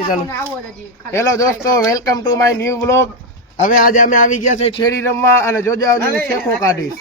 આપીએ ચાલો. હેલો દોસ્તો welcome to my new blog. હવે આજે અમે આવી ગયા છે છેડી રમવા અને જોજો આવજો શેખો કાઢીશ.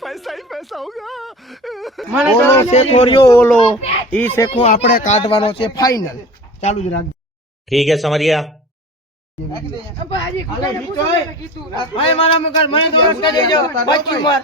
પૈસા હી પૈસા હોગા ઓલો શેખો રહ્યો ઓલો. ઈ શેખો આપણે કાઢવાનો છે ફાઇનલ ચાલુ જ રાખ ઠીક હે સમરિયા. મારા મગર મને તો દેજો. બચ્ચી માર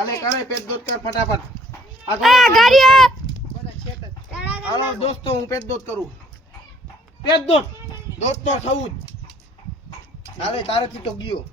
અલે કરે પેટ દૂધ કર ફટાફટ. હાલો દોસ્તો હું પેટ દોત કરું. પેટ દોત દોત તો થવું જ. હાલે તારેથી તો ગયો.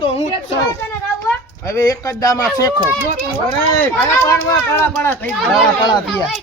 તો હવે એક જ દામાં શેખો.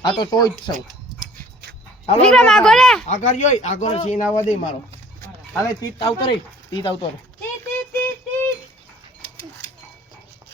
આ તો તોય જ સૌ આગળ આગળ સીન આવવા દે મારો. હાલે તીત આવતો રે તીત આવતો રે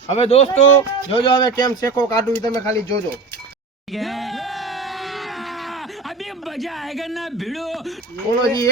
હવે દોસ્તો જોજો હવે કેમ શેકો કાઢું તમે ખાલી જોજો.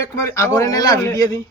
એક વાર આગળ એને લા વીડિયો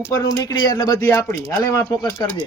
ઉપરનું નીકળી એટલે બધી આપણી. હાલે માં ફોકસ કરજે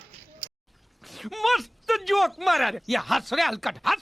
મસ્ત જોક મારા રે. યા હસ રે હલકટ હસ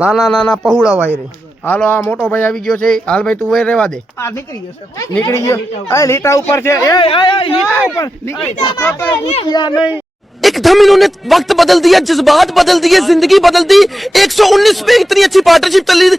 ના ના ના ના પહુડા વાય રે. હાલો આ મોટો ભાઈ આવી ગયો છે. હાલ ભાઈ તું વેર રહેવા દે. આ નીકળી ગયો નીકળી ગયો. એ લીટા ઉપર છે. એ એ લીટા ઉપર. નીકળી ગયો ગુટિયા નહીં एकदम इन्होंने वक्त बदल दिया जज्बात बदल दिए जिंदगी बदल दी 119 पे इतनी अच्छी पार्टनरशिप चल रही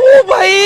ओ भाई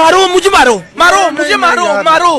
मारो मुझे मारो मारो मुझे मारो मारो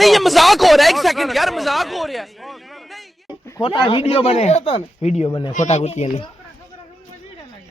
नहीं ये मजाक हो रहा है एक सेकंड यार मजाक हो रहा है ખોટા વિડીયો બને વિડીયો બને ખોટા ગુતિયાની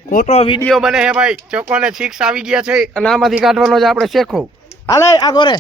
ખોટો વિડીયો બને હે ભાઈ ચોકોને સિક્સ આવી ગયા છે અને આમાંથી કાઢવાનો છે આપણે શેખો હાલે આ ગોરે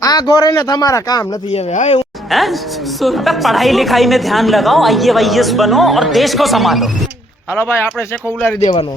આ ગોરે ને તમારા કામ નથી હવે હવે હું- पढ़ाई लिखाई में ध्यान लगाओ आई वाईएस बनो और देश को संभालो હાલો ભાઈ આપણે શેખો ઉલારી દેવાનો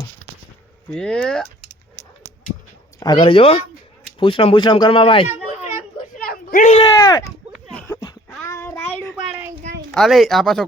એ આગળ જો પૂછરામ પૂછરામ કરમાં ભાઈ પીડી અલે આ પાછો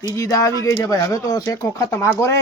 ત્રીજી દા આવી ગઈ છે ભાઈ. હવે તો શેખો ખતમ. આગો રે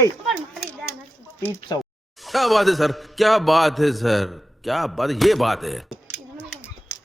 પીપ્સો ક્યા બાત હે સર? ક્યા બાત હે સર? ક્યા બાત યે બાત હે.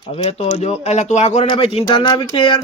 હવે તો જો એલા તું આગો ને ભાઈ ચિંતા ના વિક ને યાર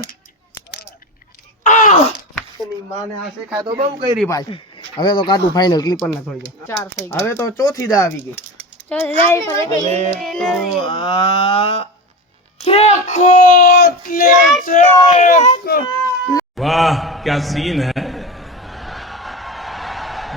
એની માને આ શેખાય તો બહુ કરી ભાઈ. હવે તો કાઢું ફાઇનલ ક્લિપર ના થોડી ચાર થઈ હવે તો ચોથી દા આવી ગઈ. ચોથી દા આવી ગઈ वाह क्या सीन है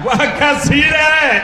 वाह क्या सीन है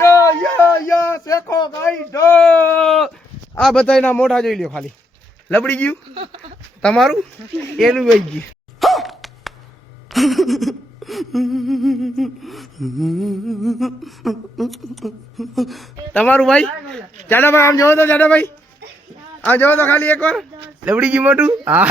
યો યો યો શેકો ભાઈ ડો આ બધાયના મોઢા જોઈ લ્યો ખાલી લબડી ગયું તમારું એનું વહી ગયું તમારું ભાઈ જાડા ભાઈ આમ જોવો તો જાડા ભાઈ આ જો તો ખાલી એકવાર. લબડી ગયું મોટું હા.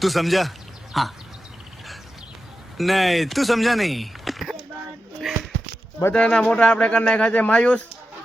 તું સમજા. હા. નહીં તું સમજા નહીં. બધાના મોટા આપણે કરી નાખ્યા છે માયુસ.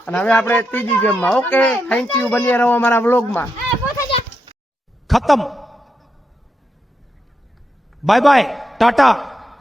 અને હવે આપણે ત્રીજી ગેમમાં. ઓકે થેન્ક યુ બની રહો અમારા વ્લોગમાં ખતમ bye bye tata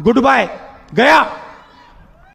good bye ગયા.